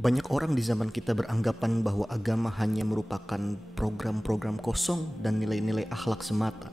Banyak orang di zaman kita beranggapan bahwa agama hanya merupakan program-program kosong dan nilai-nilai akhlak semata.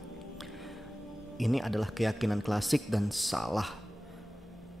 Ini adalah keyakinan klasik dan salah.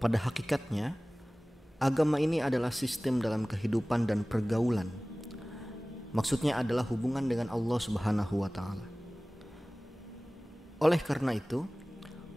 Pada hakikatnya, agama ini adalah sistem dalam kehidupan dan pergaulan. Maksudnya adalah hubungan dengan Allah Subhanahu wa taala. Oleh karena itu,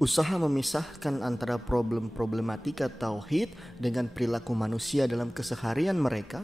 usaha memisahkan antara problem-problematika tauhid dengan perilaku manusia dalam keseharian mereka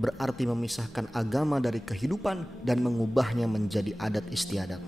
berarti memisahkan agama dari kehidupan dan mengubahnya menjadi adat istiadat.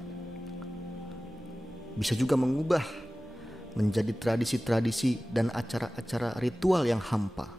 Bisa juga mengubah menjadi tradisi-tradisi dan acara-acara ritual yang hampa.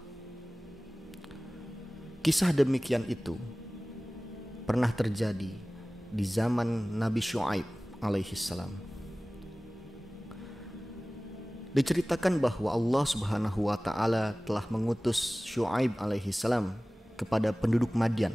Kisah demikian itu pernah terjadi di zaman Nabi Shu'aib alaihi salam. Diceritakan bahwa Allah Subhanahu wa taala telah mengutus Syuaib alaihi salam kepada penduduk Madian.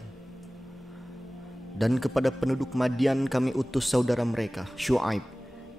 Dan kepada penduduk Madian kami utus saudara mereka, Syuaib.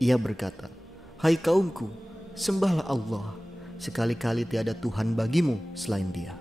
Ia berkata, "Hai kaumku, sembahlah Allah. Sekali-kali tiada Tuhan bagimu selain Dia."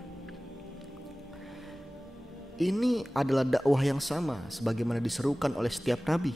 Ini adalah dakwah yang sama sebagaimana diserukan oleh setiap nabi.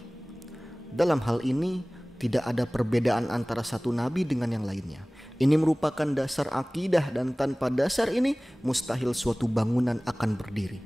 Dalam hal ini, tidak ada perbedaan antara satu nabi dengan yang lainnya. Ini merupakan dasar akidah dan tanpa dasar ini mustahil suatu bangunan akan berdiri.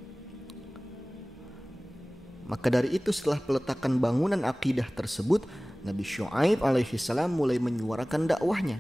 Maka dari itu setelah peletakan bangunan akidah tersebut, Nabi Shu'aib alaihi salam mulai menyuarakan dakwahnya.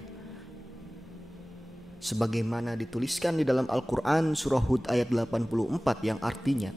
Sebagaimana dituliskan di dalam Al-Quran surah Hud ayat 84 yang artinya,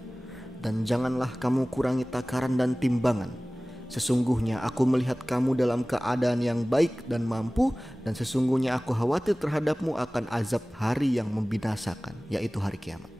Dan janganlah kamu kurangi takaran dan timbangan, Sesungguhnya aku melihat kamu dalam keadaan yang baik dan mampu dan sesungguhnya aku khawatir terhadapmu akan azab hari yang membinasakan yaitu hari kiamat.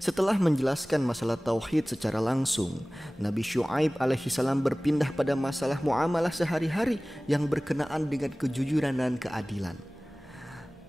Setelah menjelaskan masalah tauhid secara langsung, Nabi Shu'aib alaihissalam berpindah pada masalah muamalah sehari-hari yang berkenaan dengan kejujuran dan keadilan.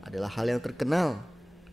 Adalah hal yang terkenal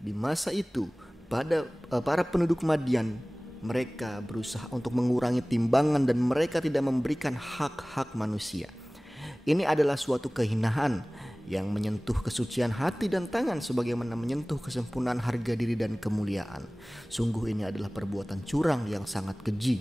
di masa itu pada uh, para penduduk Madian mereka berusaha untuk mengurangi timbangan dan mereka tidak memberikan hak-hak manusia. Ini adalah suatu kehinaan yang menyentuh kesucian hati dan tangan sebagaimana menyentuh kesempurnaan harga diri dan kemuliaan. Sungguh ini adalah perbuatan curang yang sangat keji.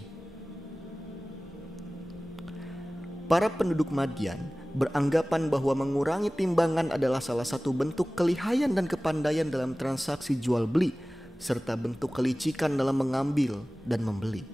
Para penduduk Madian beranggapan bahwa mengurangi timbangan adalah salah satu bentuk kelihayan dan kepandaian dalam transaksi jual beli serta bentuk kelicikan dalam mengambil dan membeli.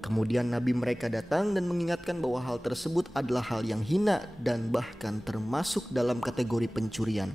Kemudian nabi mereka datang dan mengingatkan bahwa hal tersebut adalah hal yang hina dan bahkan termasuk dalam kategori pencurian.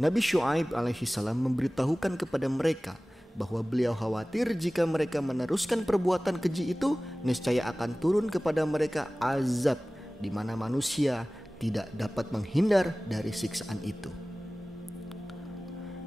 Nabi Shu'aib alaihi salam memberitahukan kepada mereka bahwa beliau khawatir jika mereka meneruskan perbuatan keji itu niscaya akan turun kepada mereka azab di mana manusia tidak dapat menghindar dari siksaan itu.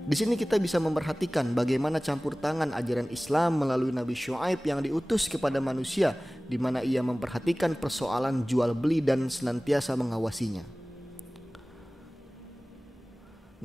Di sini kita bisa memperhatikan bagaimana campur tangan ajaran Islam melalui Nabi Shu'aib yang diutus kepada manusia di mana ia memperhatikan persoalan jual beli dan senantiasa mengawasinya.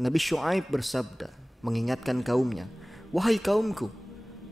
Nabi Shu'aib bersabda mengingatkan kaumnya, "Wahai kaumku,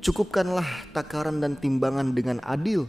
cukupkanlah takaran dan timbangan dengan adil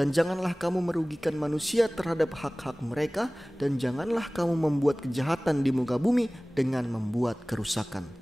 dan janganlah kamu merugikan manusia terhadap hak-hak mereka dan janganlah kamu membuat kejahatan di muka bumi dengan membuat kerusakan."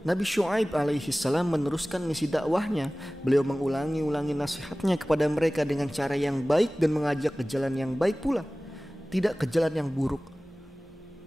Nabi Shu'aib alaihi salam meneruskan misi dakwahnya. Beliau mengulangi-ulangi nasihatnya kepada mereka dengan cara yang baik dan mengajak ke jalan yang baik pula, tidak ke jalan yang buruk.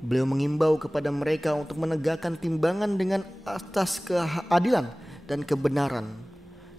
Beliau mengimbau kepada mereka untuk menegakkan timbangan dengan atas keadilan dan kebenaran.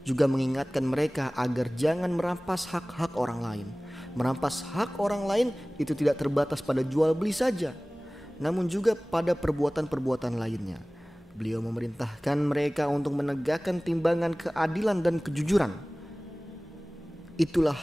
Juga mengingatkan mereka agar jangan merampas hak-hak orang lain. Merampas hak orang lain itu tidak terbatas pada jual beli saja, namun juga pada perbuatan-perbuatan lainnya Beliau memerintahkan mereka untuk menegakkan timbangan keadilan dan kejujuran. Itulah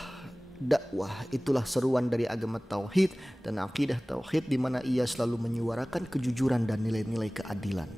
dakwah, itulah seruan dari agama tauhid dan akidah tauhid di mana ia selalu menyuarakan kejujuran dan nilai-nilai keadilan.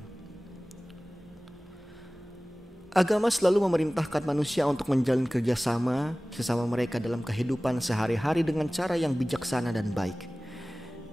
Agama selalu memerintahkan manusia untuk menjalin kerjasama sesama mereka dalam kehidupan sehari-hari dengan cara yang bijaksana dan baik.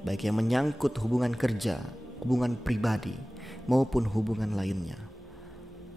Baik yang menyangkut hubungan kerja, hubungan pribadi, maupun hubungan lainnya.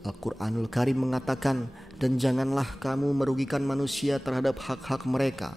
Al-Quranul Karim mengatakan, dan janganlah kamu merugikan manusia terhadap hak-hak mereka.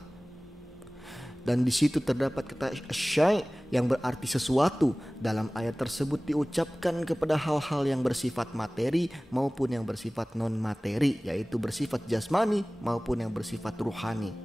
dan di situ terdapat kata syai yang berarti sesuatu. Dalam ayat tersebut diucapkan kepada hal-hal yang bersifat materi maupun yang bersifat non materi, yaitu bersifat jasmani maupun yang bersifat ruhani.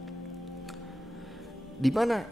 Di mana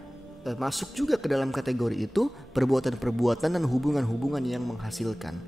eh, masuk juga ke dalam kategori itu perbuatan-perbuatan dan hubungan-hubungan yang menghasilkan.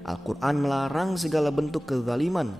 Al-Quran melarang segala bentuk kezaliman,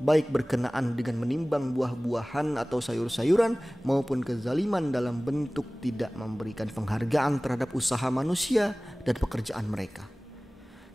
baik berkenaan dengan menimbang buah-buahan atau sayur-sayuran maupun kezaliman dalam bentuk tidak memberikan penghargaan terhadap usaha manusia dan pekerjaan mereka.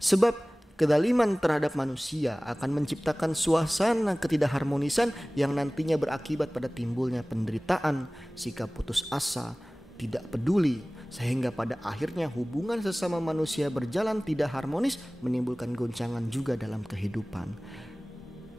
Sebab kezaliman terhadap manusia akan menciptakan suasana ketidakharmonisan yang nantinya berakibat pada timbulnya penderitaan, sikap putus asa, tidak peduli, sehingga pada akhirnya hubungan sesama manusia berjalan tidak harmonis menimbulkan goncangan juga dalam kehidupan.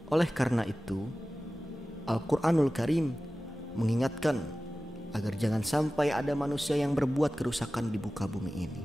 Oleh karena itu, Al-Quranul Karim mengingatkan agar jangan sampai ada manusia yang berbuat kerusakan di muka bumi ini.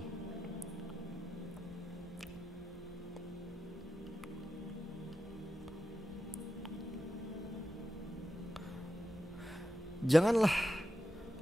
Janganlah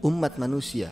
umat manusia,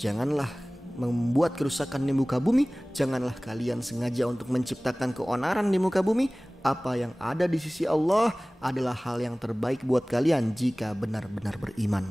janganlah membuat kerusakan di muka bumi, janganlah kalian sengaja untuk menciptakan keonaran di muka bumi, apa yang ada di sisi Allah adalah hal yang terbaik buat kalian jika benar-benar beriman.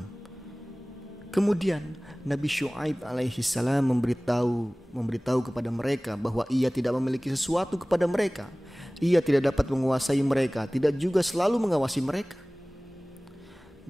Kemudian Nabi Shu'aib alaihi salam memberitahu memberitahu kepada mereka bahwa ia tidak memiliki sesuatu kepada mereka. Ia tidak dapat menguasai mereka, tidak juga selalu mengawasi mereka.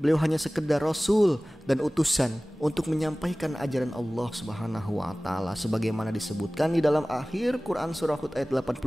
Beliau hanya sekedar rasul dan utusan untuk menyampaikan ajaran Allah Subhanahu wa taala sebagaimana disebutkan di dalam akhir Quran surah Hud ayat 86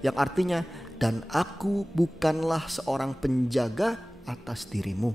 yang artinya dan aku bukanlah seorang penjaga atas dirimu.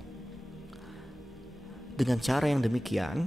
Dengan cara yang demikian,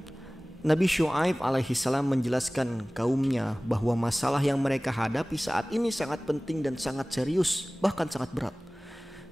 Nabi Shu'aib alaihi salam menjelaskan kaumnya bahwa masalah yang mereka hadapi saat ini sangat penting dan sangat serius, bahkan sangat berat.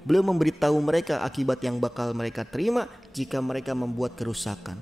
Beliau memberitahu mereka akibat yang bakal mereka terima jika mereka membuat kerusakan.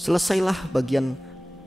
Selesailah bagian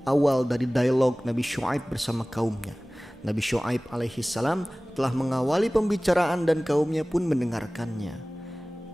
awal dari dialog Nabi Shu'aib bersama kaumnya. Nabi Shu'aib alaihi salam telah mengawali pembicaraan dan kaumnya pun mendengarkannya.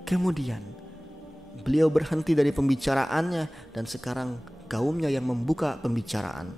Kemudian beliau berhenti dari pembicaraannya dan sekarang kaumnya yang membuka pembicaraan.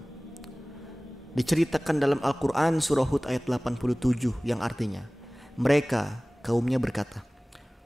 Diceritakan dalam Al-Quran surah Hud ayat 87 yang artinya mereka kaumnya berkata,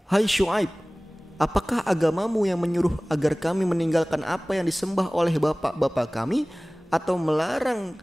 Hai Shu'aib, apakah agamamu yang menyuruh agar kami meninggalkan apa yang disembah oleh bapak-bapak kami atau melarang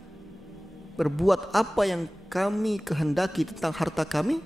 berbuat apa yang kami kehendaki tentang harta kami?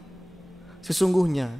Sesungguhnya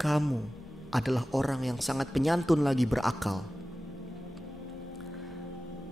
kamu adalah orang yang sangat penyantun lagi berakal.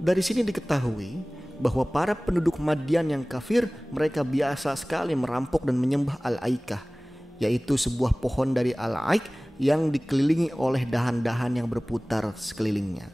Dari sini diketahui bahwa para penduduk Madian yang kafir mereka biasa sekali merampok dan menyembah Al-Aikah yaitu sebuah pohon dari Al-Aik yang dikelilingi oleh dahan-dahan yang berputar sekelilingnya.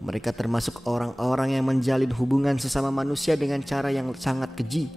Mereka termasuk orang-orang yang menjalin hubungan sesama manusia dengan cara yang sangat keji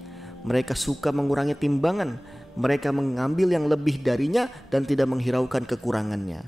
mereka suka mengurangi timbangan. Mereka mengambil yang lebih darinya dan tidak menghiraukan kekurangannya.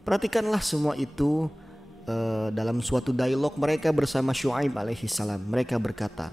Perhatikanlah semua itu uh, dalam suatu dialog mereka bersama Shu'aib alaihi salam. Mereka berkata,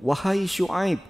"Wahai Shu'aib,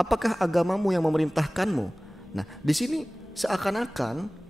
apakah agamamu yang memerintahkanmu?" Nah, di sini seakan-akan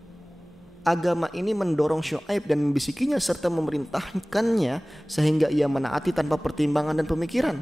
agama ini mendorong Shu'aib dan membisikinya serta memerintahkannya sehingga ia menaati tanpa pertimbangan dan pemikiran.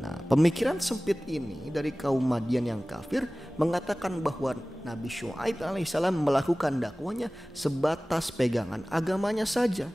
Nah, pemikiran sempit ini dari kaum Madian yang kafir mengatakan bahwa Nabi Shu'aib alaihissalam melakukan dakwanya sebatas pegangan agamanya saja.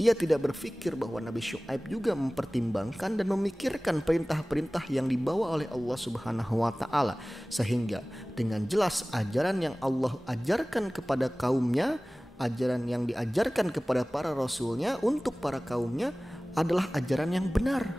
Ia tidak berpikir bahwa Nabi Shu'aib juga mempertimbangkan dan memikirkan perintah-perintah yang dibawa oleh Allah Subhanahu wa taala sehingga dengan jelas ajaran yang Allah ajarkan kepada kaumnya, ajaran yang diajarkan kepada para rasulnya untuk para kaumnya adalah ajaran yang benar.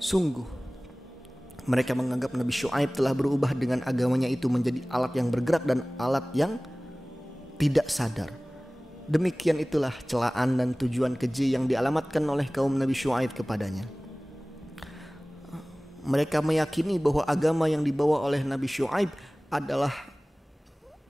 Sungguh, mereka menganggap Nabi Shu'aib telah berubah dengan agamanya itu menjadi alat yang bergerak dan alat yang tidak sadar. Demikian itulah celaan dan tujuan keji yang dialamatkan oleh kaum Nabi Shu'aib kepadanya. Mereka meyakini bahwa agama yang dibawa oleh Nabi Shu'aib adalah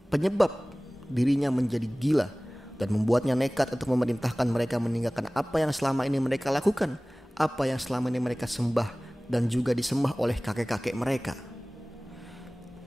penyebab dirinya menjadi gila dan membuatnya nekat untuk memerintahkan mereka meninggalkan apa yang selama ini mereka lakukan apa yang selama ini mereka sembah dan juga disembah oleh kakek-kakek mereka.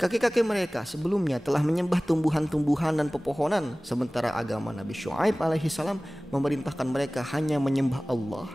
Kakek-kakek mereka sebelumnya telah menyembah tumbuhan-tumbuhan dan pepohonan, sementara agama Nabi Shu'aib alaihissalam memerintahkan mereka hanya menyembah Allah.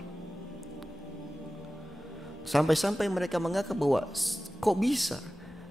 Sampai-sampai mereka menganggap bahwa kok bisa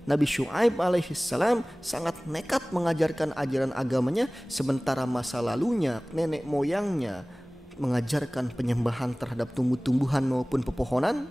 Nabi Shu'aib alaihissalam sangat nekat mengajarkan ajaran agamanya sementara masa lalunya nenek moyangnya mengajarkan penyembahan terhadap tumbuh-tumbuhan maupun pepohonan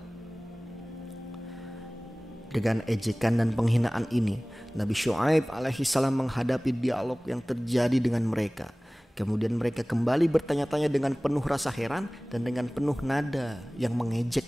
dengan ejekan dan penghinaan ini, Nabi Shu'aib alaihi salam menghadapi dialog yang terjadi dengan mereka. Kemudian mereka kembali bertanya-tanya dengan penuh rasa heran dan dengan penuh nada yang mengejek.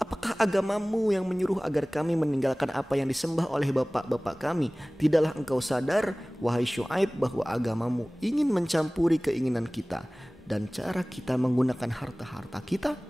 Apakah agamamu yang menyuruh agar kami meninggalkan apa yang disembah oleh bapak-bapak kami? Tidaklah engkau sadar, wahai Shu'aib, bahwa agamamu ingin mencampuri keinginan kita dan cara kita menggunakan harta-harta kita?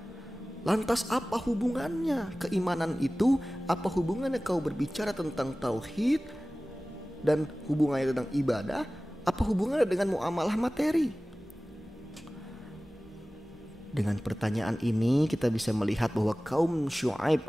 Lantas apa hubungannya keimanan itu? Apa hubungannya kau berbicara tentang tauhid dan hubungannya tentang ibadah? Apa hubungannya dengan muamalah materi? Dengan pertanyaan ini kita bisa melihat bahwa kaum Syuaib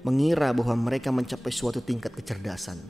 mengira bahwa mereka mencapai suatu tingkat kecerdasan.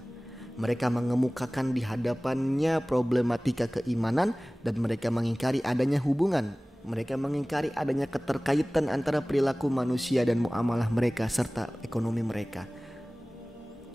Mereka mengemukakan di hadapannya problematika keimanan dan mereka mengingkari adanya hubungan mereka mengingkari adanya keterkaitan antara perilaku manusia dan muamalah mereka serta ekonomi mereka.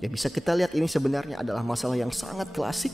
Ya bisa kita lihat ini sebenarnya adalah masalah yang sangat klasik.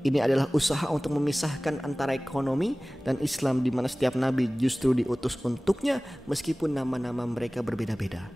Ini adalah usaha untuk memisahkan antara ekonomi dan Islam di mana setiap nabi justru diutus untuknya meskipun nama-nama mereka berbeda-beda.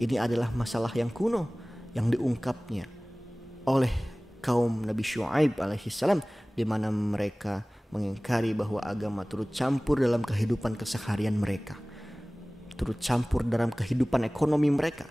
Ini adalah masalah yang kuno yang diungkapnya oleh kaum Nabi Shu'aib alaihissalam di mana mereka mengingkari bahwa agama turut campur dalam kehidupan keseharian mereka, turut campur dalam kehidupan ekonomi mereka,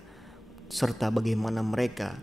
serta bagaimana mereka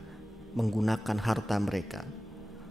menggunakan harta mereka.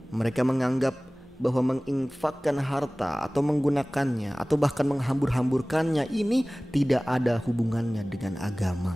Mereka menganggap bahwa menginfakkan harta atau menggunakannya atau bahkan menghambur-hamburkannya ini tidak ada hubungannya dengan agama.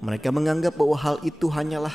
Mereka menganggap bahwa hal itu hanyalah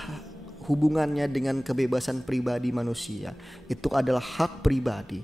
hubungannya dengan kebebasan pribadi manusia itu adalah hak pribadi.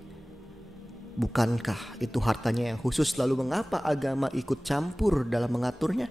Bukankah itu hartanya yang khusus lalu mengapa agama ikut campur dalam mengaturnya?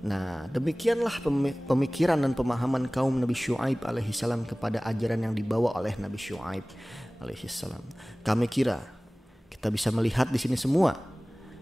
Nah, demikianlah pemikiran dan pemahaman kaum Nabi Shu'aib alaihi salam kepada ajaran yang dibawa oleh Nabi Shu'aib alaihi salam. Kami kira kita bisa melihat di sini semua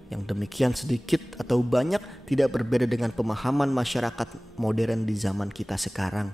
yang demikian sedikit atau banyak tidak berbeda dengan pemahaman masyarakat modern di zaman kita sekarang.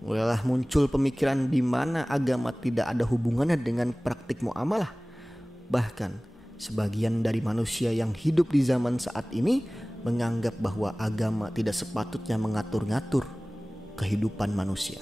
Mulailah muncul pemikiran di mana agama tidak ada hubungannya dengan praktik muamalah. Bahkan sebagian dari manusia yang hidup di zaman saat ini menganggap bahwa agama tidak sepatutnya mengatur-ngatur kehidupan manusia.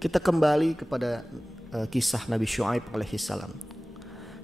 Kita kembali kepada uh, kisah Nabi Shu'aib alaihissalam.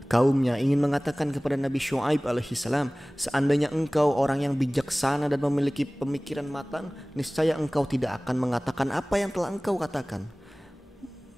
Kaumnya ingin mengatakan kepada Nabi Shu'aib alaihissalam, seandainya engkau orang yang bijaksana dan memiliki pemikiran matang, niscaya engkau tidak akan mengatakan apa yang telah engkau katakan.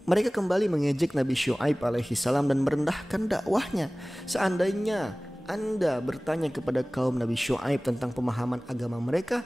Mereka kembali mengejek Nabi Shu'aib alaihissalam dan merendahkan dakwahnya. Seandainya anda bertanya kepada kaum Nabi Shu'aib tentang pemahaman agama mereka,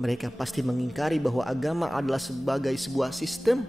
mereka pasti mengingkari bahwa agama adalah sebagai sebuah sistem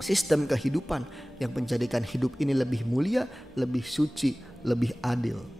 sistem kehidupan yang menjadikan hidup ini lebih mulia, lebih suci, lebih adil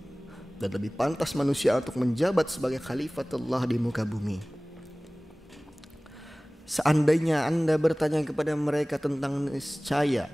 dan lebih pantas manusia untuk menjabat sebagai khalifatullah di muka bumi. Seandainya Anda bertanya kepada mereka tentang niscaya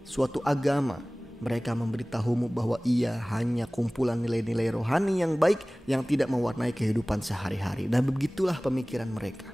suatu agama, mereka memberitahumu bahwa ia hanya kumpulan nilai-nilai rohani yang baik yang tidak mewarnai kehidupan sehari-hari. Dan begitulah pemikiran mereka.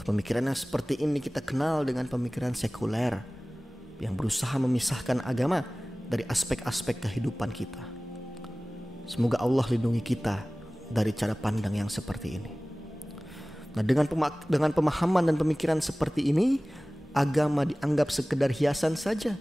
Pemikiran yang seperti ini kita kenal dengan pemikiran sekuler yang berusaha memisahkan agama dari aspek-aspek kehidupan kita. Semoga Allah lindungi kita dari cara pandang yang seperti ini. Nah, dengan dengan pemahaman dan pemikiran seperti ini, agama dianggap sekedar hiasan saja.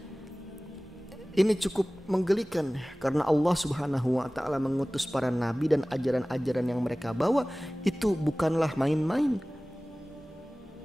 Ini cukup menggelikan karena Allah Subhanahu wa taala mengutus para nabi dan ajaran-ajaran yang mereka bawa itu bukanlah main-main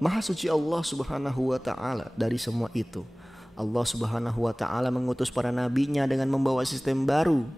Maha suci Allah Subhanahu wa taala dari semua itu. Allah Subhanahu wa taala mengutus para nabinya dengan membawa sistem baru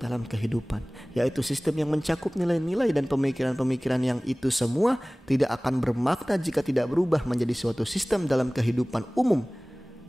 dalam kehidupan, yaitu sistem yang mencakup nilai-nilai dan pemikiran-pemikiran yang itu semua tidak akan bermakna jika tidak berubah menjadi suatu sistem dalam kehidupan umum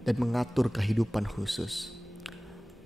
dan mengatur kehidupan khusus.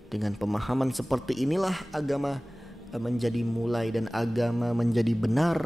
Dengan pemahaman seperti inilah agama menjadi mulai dan agama menjadi benar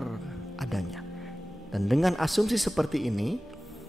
adanya. Dan dengan asumsi seperti ini,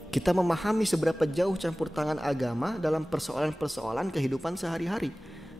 kita memahami seberapa jauh campur tangan agama dalam persoalan-persoalan kehidupan sehari-hari.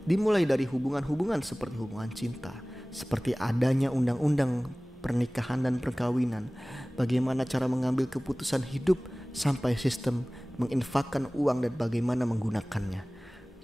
Dimulai dari hubungan-hubungan seperti hubungan cinta, seperti adanya undang-undang pernikahan dan perkawinan, bagaimana cara mengambil keputusan hidup sampai sistem menginfakkan uang dan bagaimana menggunakannya.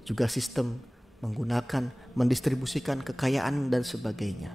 Juga sistem menggunakan, mendistribusikan kekayaan dan sebagainya.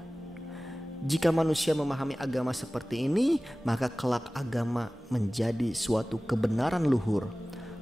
Jika manusia memahami agama seperti ini, maka kelak agama menjadi suatu kebenaran luhur.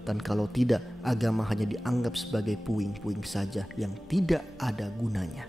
Dan kalau tidak, agama hanya dianggap sebagai puing-puing saja yang tidak ada gunanya.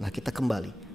Nah, kita kembali.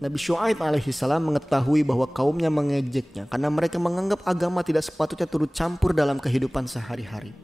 Nabi Shu'aib alaihissalam mengetahui bahwa kaumnya mengejeknya karena mereka menganggap agama tidak sepatutnya turut campur dalam kehidupan sehari-hari.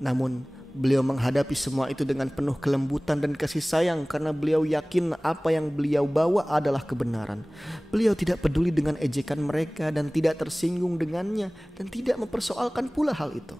Namun Beliau menghadapi semua itu dengan penuh kelembutan dan kasih sayang karena beliau yakin apa yang beliau bawa adalah kebenaran. Beliau tidak peduli dengan ejekan mereka dan tidak tersinggung dengannya dan tidak mempersoalkan pula hal itu.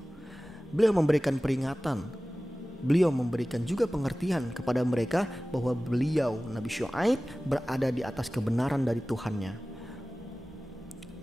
Beliau memberikan peringatan. Beliau memberikan juga pengertian kepada mereka bahwa beliau Nabi Shu'aib berada di atas kebenaran dari Tuhannya.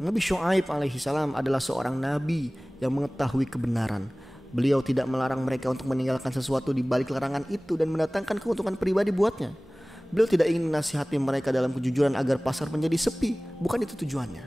Nabi Shu'aib alaihissalam adalah seorang nabi yang mengetahui kebenaran Beliau tidak melarang mereka untuk meninggalkan sesuatu di balik larangan itu dan mendatangkan keuntungan pribadi buatnya. Beliau tidak ingin menasihati mereka dalam kejujuran agar pasar menjadi sepi, bukan itu tujuannya.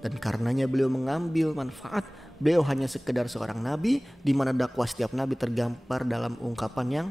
Dan karenanya beliau mengambil manfaat, beliau hanya sekedar seorang nabi di mana dakwah setiap nabi tergambar dalam ungkapan yang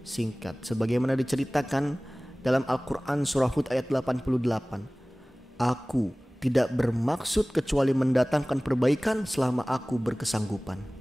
singkat. Sebagaimana diceritakan dalam Al-Quran surah Hud ayat 88. Aku tidak bermaksud kecuali mendatangkan perbaikan selama aku berkesanggupan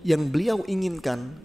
yang beliau inginkan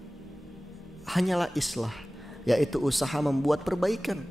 hanyalah islah, yaitu usaha membuat perbaikan.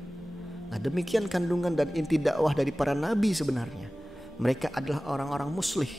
Nah, demikian kandungan dan inti dakwah dari para nabi sebenarnya. Mereka adalah orang-orang muslih,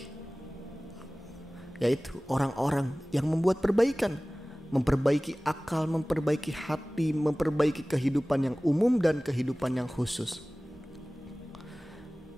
yaitu orang-orang yang membuat perbaikan, memperbaiki akal, memperbaiki hati, memperbaiki kehidupan yang umum dan kehidupan yang khusus.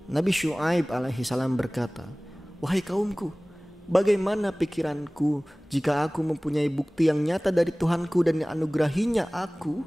Nabi Shu'aib alaihi salam berkata, "Wahai kaumku, Bagaimana pikiranku jika aku mempunyai bukti yang nyata dari Tuhanku dan anugerahinya aku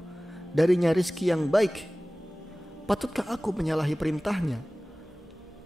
darinya rizki yang baik? Patutkah aku menyalahi perintahnya?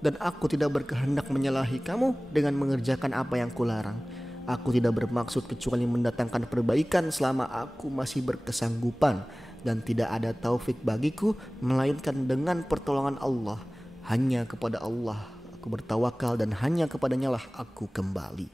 Dan aku tidak berkehendak menyalahi kamu dengan mengerjakan apa yang kularang. Aku tidak bermaksud kecuali mendatangkan perbaikan selama aku masih berkesanggupan dan tidak ada taufik bagiku melainkan dengan pertolongan Allah. Hanya kepada Allah Aku bertawakal dan hanya kepadanya lah aku kembali.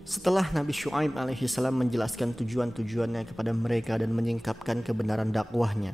Setelah Nabi Shu'aib alaihissalam menjelaskan tujuan-tujuannya kepada mereka dan menyingkapkan kebenaran dakwahnya,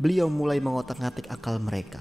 beliau mulai mengotak-ngatik akal mereka.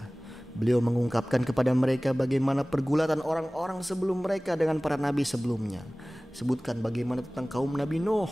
Beliau mengungkapkan kepada mereka bagaimana pergulatan orang-orang sebelum mereka dengan para nabi sebelumnya. Sebutkan bagaimana tentang kaum Nabi Nuh,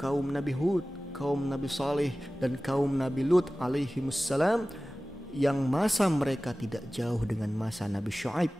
kaum Nabi Hud, kaum Nabi Saleh dan kaum Nabi Lut alaihimussalam yang masa mereka tidak jauh dengan masa Nabi Shu'aib.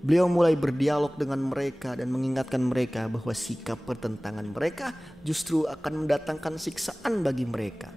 Beliau mulai berdialog dengan mereka dan mengingatkan mereka bahwa sikap pertentangan mereka justru akan mendatangkan siksaan bagi mereka.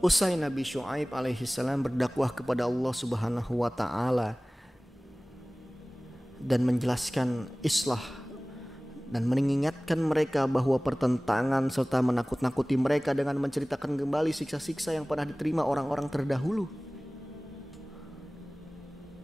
Usai Nabi Shu'aib alaihissalam berdakwah kepada Allah subhanahu wa ta'ala dan menjelaskan islah dan mengingatkan mereka bahwa pertentangan serta menakut-nakuti mereka dengan menceritakan kembali siksa-siksa yang pernah diterima orang-orang terdahulu.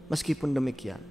Meskipun demikian,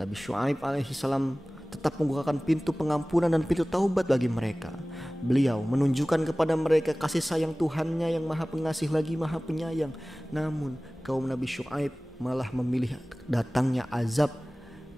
Nabi Shu'aib alaihissalam tetap membukakan pintu pengampunan dan pintu taubat bagi mereka. Beliau menunjukkan kepada mereka kasih sayang Tuhannya yang maha pengasih lagi maha penyayang. Namun kaum Nabi Shu'aib malah memilih datangnya azab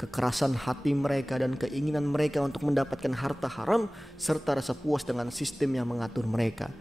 kekerasan hati mereka dan keinginan mereka untuk mendapatkan harta haram serta rasa puas dengan sistem yang mengatur mereka.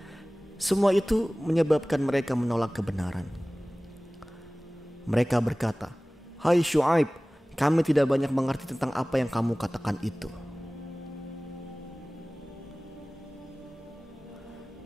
Semua itu menyebabkan mereka menolak kebenaran. Mereka berkata, "Hai Shu'aib, kami tidak banyak mengerti tentang apa yang kamu katakan itu."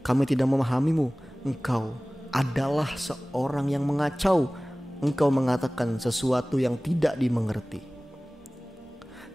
Kami tidak memahamimu. Engkau adalah seorang yang mengacau. Engkau mengatakan sesuatu yang tidak dimengerti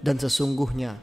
dan sesungguhnya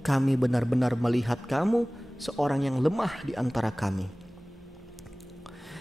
kami benar-benar melihat kamu seorang yang lemah di antara kami.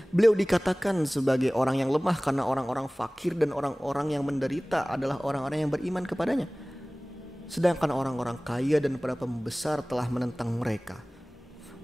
Beliau dikatakan sebagai orang yang lemah karena orang-orang fakir dan orang-orang yang menderita adalah orang-orang yang beriman kepadanya. Sedangkan orang-orang kaya dan para pembesar telah menentang mereka.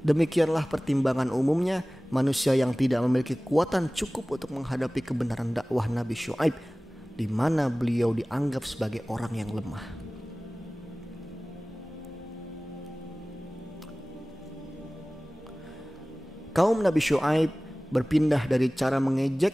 Demikianlah pertimbangan umumnya manusia yang tidak memiliki kekuatan cukup untuk menghadapi kebenaran dakwah Nabi Shu'aib di mana beliau dianggap sebagai orang yang lemah. Kaum Nabi Shu'aib berpindah dari cara mengejek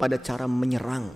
pada cara menyerang.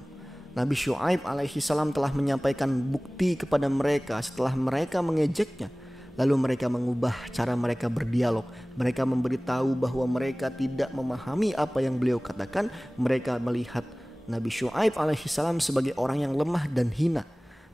Nabi Shu'aib alaihi salam telah menyampaikan bukti kepada mereka setelah mereka mengejeknya. Lalu mereka mengubah cara mereka berdialog. Mereka memberitahu bahwa mereka tidak memahami apa yang beliau katakan. Mereka melihat Nabi Shu'aib alaihi salam sebagai orang yang lemah dan hina.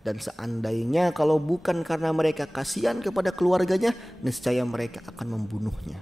Dan seandainya kalau bukan karena mereka kasihan kepada keluarganya, niscaya mereka akan membunuhnya.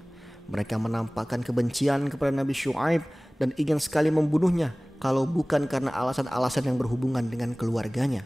Mereka menampakkan kebencian kepada Nabi Shu'aib dan ingin sekali membunuhnya kalau bukan karena alasan-alasan yang berhubungan dengan keluarganya.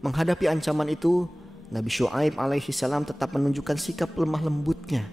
Menghadapi ancaman itu, Nabi Shu'aib alaihi salam tetap menunjukkan sikap lemah lembutnya.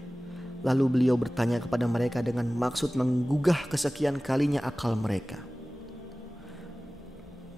Lalu beliau bertanya kepada mereka dengan maksud menggugah kesekian kalinya akal mereka.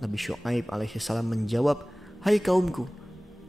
Nabi Shu'aib alaihi salam menjawab, Hai kaumku,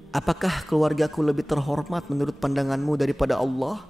Apakah keluargaku lebih terhormat menurut pandanganmu daripada Allah?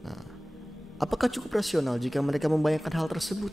Nah, apakah cukup rasional jika mereka membayangkan hal tersebut?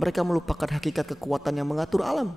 Mereka melupakan hakikat kekuatan yang mengatur alam.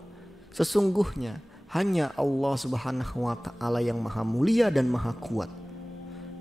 Sesungguhnya hanya Allah Subhanahu wa taala yang maha mulia dan maha kuat.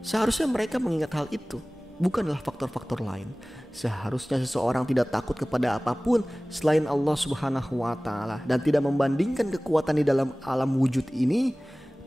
Seharusnya mereka mengingat hal itu bukanlah faktor-faktor lain. Seharusnya seseorang tidak takut kepada apa pun selain Allah Subhanahu wa taala dan tidak membandingkan kekuatan di dalam alam wujud ini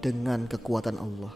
dengan kekuatan Allah.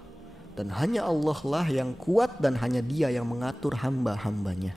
Dan hanya Allah lah yang kuat dan hanya Dia yang mengatur hamba-hambanya.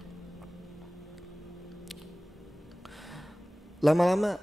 Lama-lama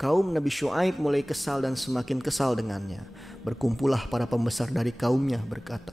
kaum Nabi Shu'aib mulai kesal dan semakin kesal dengannya. Berkumpullah para pembesar dari kaumnya berkata,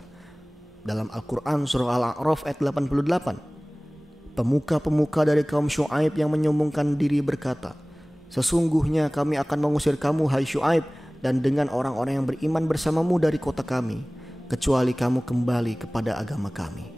dalam Al-Quran surah Al-A'raf ayat 88. Pemuka-pemuka dari kaum Shu'aib yang menyombongkan diri berkata, Sesungguhnya kami akan mengusir kamu hai Shu'aib dan dengan orang-orang yang beriman bersamamu dari kota kami, kecuali kamu kembali kepada agama kami.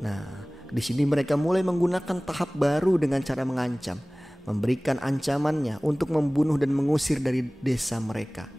Nah, di sini mereka mulai menggunakan tahap baru dengan cara mengancam, memberikan ancamannya untuk membunuh dan mengusir dari desa mereka.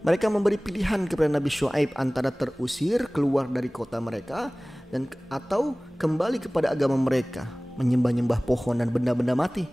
Mereka memberi pilihan kepada Nabi Shu'aib antara terusir keluar dari kota mereka dan atau kembali kepada agama mereka, menyembah-nyembah pohon dan benda-benda mati.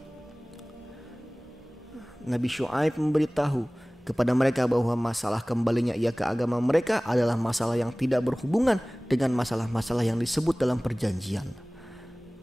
Nabi Shu'aib memberitahu kepada mereka bahwa masalah kembalinya ia ke agama mereka adalah masalah yang tidak berhubungan dengan masalah-masalah yang disebut dalam perjanjian.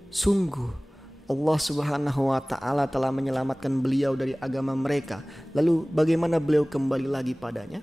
Sungguh Allah Subhanahu wa taala telah menyelamatkan beliau dari agama mereka. Lalu bagaimana beliau kembali lagi padanya?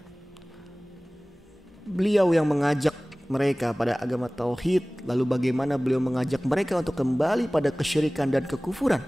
Beliau yang mengajak mereka pada agama tauhid, lalu bagaimana beliau mengajak mereka untuk kembali pada kesyirikan dan kekufuran?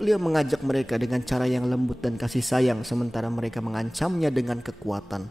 Beliau mengajak mereka dengan cara yang lembut dan kasih sayang sementara mereka mengancamnya dengan kekuatan.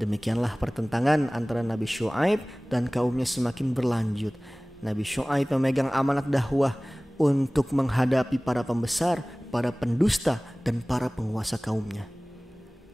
Demikianlah pertentangan antara Nabi Shu'aib dan kaumnya semakin berlanjut Nabi Shu'aib memegang amanat dakwah untuk menghadapi para pembesar, para pendusta, dan para penguasa kaumnya.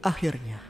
Akhirnya,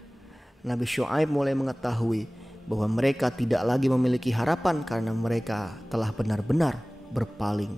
Nabi Shu'aib mulai mengetahui bahwa mereka tidak lagi memiliki harapan karena mereka telah benar-benar berpaling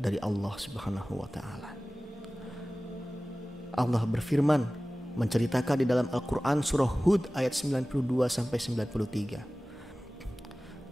dari Allah Subhanahu wa taala. Allah berfirman menceritakan di dalam Al-Qur'an surah Hud ayat 92 sampai 93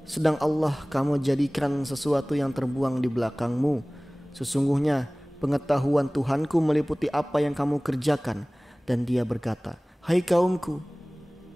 sedang Allah kamu jadikan sesuatu yang terbuang di belakangmu. Sesungguhnya pengetahuan Tuhanku meliputi apa yang kamu kerjakan. Dan dia berkata, Hai kaumku,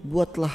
buatlah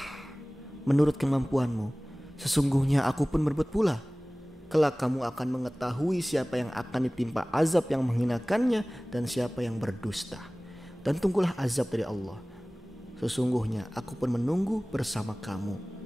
menurut kemampuanmu. Sesungguhnya aku pun berbuat pula. Kelak kamu akan mengetahui siapa yang akan ditimpa azab yang menghinakannya dan siapa yang berdusta. Dan tunggulah azab dari Allah. Sesungguhnya aku pun menunggu bersama kamu.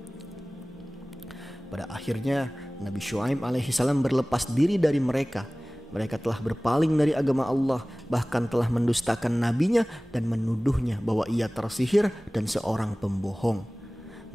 Pada akhirnya Nabi Shu'aib alaihissalam berlepas diri dari mereka. Mereka telah berpaling dari agama Allah, bahkan telah mendustakan nabinya dan menuduhnya bahwa ia tersihir dan seorang pembohong.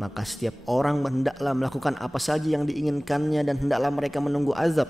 Maka setiap orang hendaklah melakukan apa saja yang diinginkannya dan hendaklah mereka menunggu azab.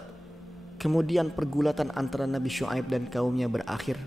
Kemudian pergulatan antara Nabi Shu'aib dan kaumnya berakhir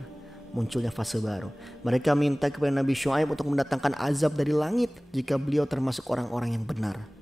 munculnya fase baru. Mereka minta kepada Nabi Shu'aib untuk mendatangkan azab dari langit jika beliau termasuk orang-orang yang benar.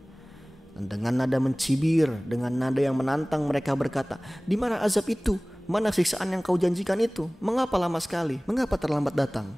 Dengan nada mencibir, dengan nada yang menantang mereka berkata, "Di mana azab itu? Mana siksaan yang kau janjikan itu? Mengapa lama sekali? Mengapa terlambat datang?"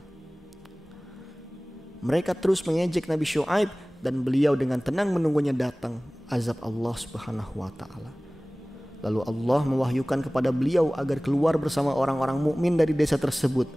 Mereka terus mengejek Nabi Shu'aib dan beliau dengan tenang menunggunya datang azab Allah Subhanahu wa taala. Lalu Allah mewahyukan kepada beliau agar keluar bersama orang-orang mukmin dari desa tersebut.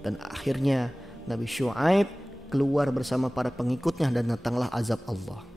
Dan akhirnya Nabi Shu'aib keluar bersama para pengikutnya dan datanglah azab Allah.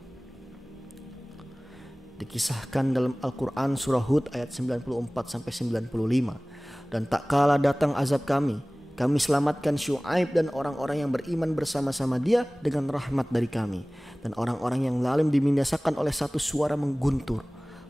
Dikisahkan dalam Al-Quran surah Hud ayat 94 sampai 95. Dan tak kala datang azab kami, kami selamatkan Syuaib dan orang-orang yang beriman bersama-sama dia dengan rahmat dari kami. Dan orang-orang yang lalim diminasakan oleh satu suara mengguntur.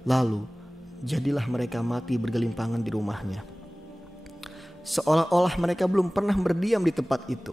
Lalu jadilah mereka mati bergelimpangan di rumahnya. Seolah-olah mereka belum pernah berdiam di tempat itu.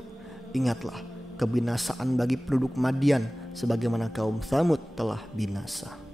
Ingatlah kebinasaan bagi penduduk Madian sebagaimana kaum Thamud telah binasa.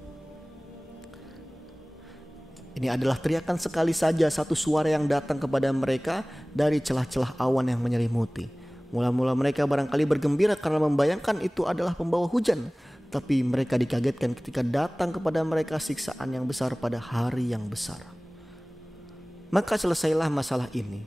Ini adalah teriakan sekali saja satu suara yang datang kepada mereka dari celah-celah awan yang menyelimuti. Mula-mula mereka barangkali bergembira karena membayangkan itu adalah pembawa hujan. Tapi mereka dikagetkan ketika datang kepada mereka siksaan yang besar pada hari yang besar. Maka selesailah masalah ini.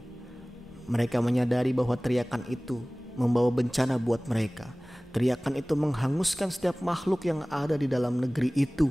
Mereka menyadari bahwa teriakan itu membawa bencana buat mereka. Teriakan itu menghanguskan setiap makhluk yang ada di dalam negeri itu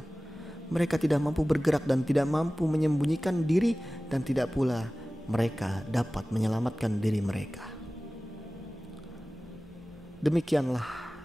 mereka tidak mampu bergerak dan tidak mampu menyembunyikan diri dan tidak pula mereka dapat menyelamatkan diri mereka. Demikianlah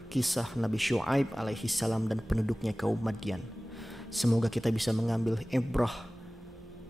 kisah Nabi Shu'aib alaihi salam dan penduduknya kaum Madian. Semoga kita bisa mengambil ibrah,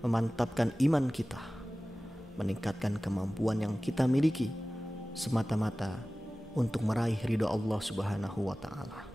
memantapkan iman kita, meningkatkan kemampuan yang kita miliki semata-mata untuk meraih ridho Allah Subhanahu wa taala.